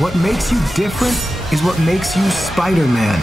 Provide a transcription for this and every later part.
What makes you different is what makes you Spider Man.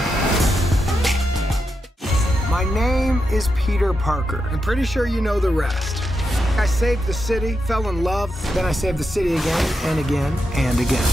My name is Peter Parker. I'm pretty sure you know the rest. I saved the city, fell in love, then I saved the city again and again and again.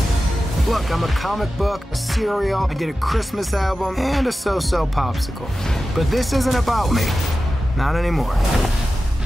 Look, I'm a comic book, a cereal, I did a Christmas album, and a so so popsicle. But this isn't about me. Not anymore.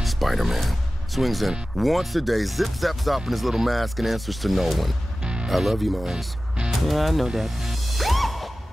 Spider Man swings in once a day, zip zap up in his little mask, and answers to no one. I love you, Miles. Yeah, I know that.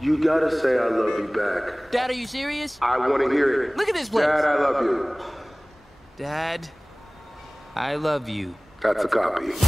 You gotta say I love you back. Dad, are you serious? I wanna hear it. Look at this place. Dad, I love you. Dad, I love you. That's a copy. Ladies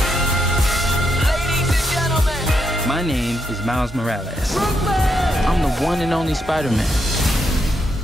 and gentlemen, my name is Miles Morales. I'm the one and only Spider-Man.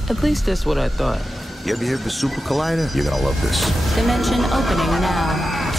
At least that's what I thought. You ever hear of the Super Collider? You're gonna love this. Dimension opening now.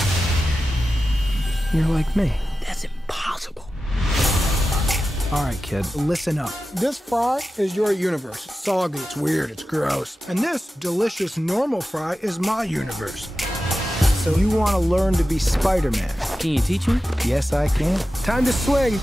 You're like me. That's impossible. All right, kid, listen up. This fry is your universe. It's soggy, it's weird, it's gross. And this delicious normal fry is my universe. So you want to learn to be Spider-Man? Can you teach me? Yes, I can. Time to swing.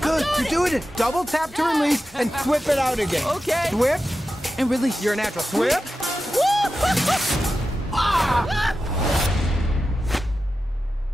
Good, you're doing it. Double tap to release and whip it out again. Okay. Whip. And release. You're a natural. Whip.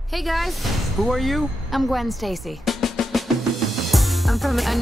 Hey guys, Who are you? I'm Gwen Stacy.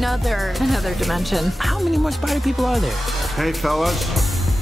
I'm from another another dimension. How many more spider people are there? Hey, fellas.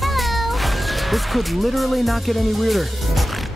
Hello. This could literally not get any weirder.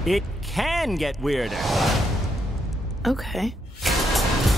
It can get weirder. Okay.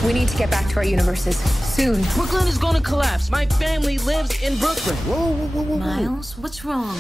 We need to get back to our universes soon. Brooklyn is gonna collapse. My family lives in Brooklyn. Whoa, whoa, whoa, whoa, whoa. Miles, what's wrong?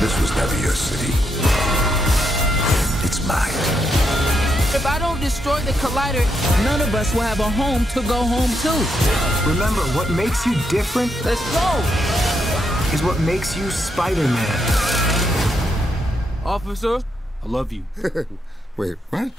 This was never your city. Destroy the collider, none of us will have a home to go home to. Remember, what makes you different Let's go. is what makes you Spider-Man. Officer, I love you. Wait, what?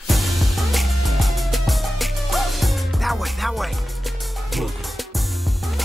That way, that way.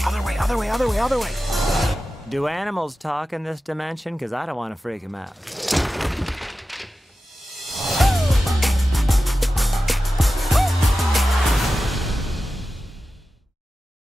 Other way, other way, other way, other way. Do animals talk in this dimension? Because I don't want to freak them out.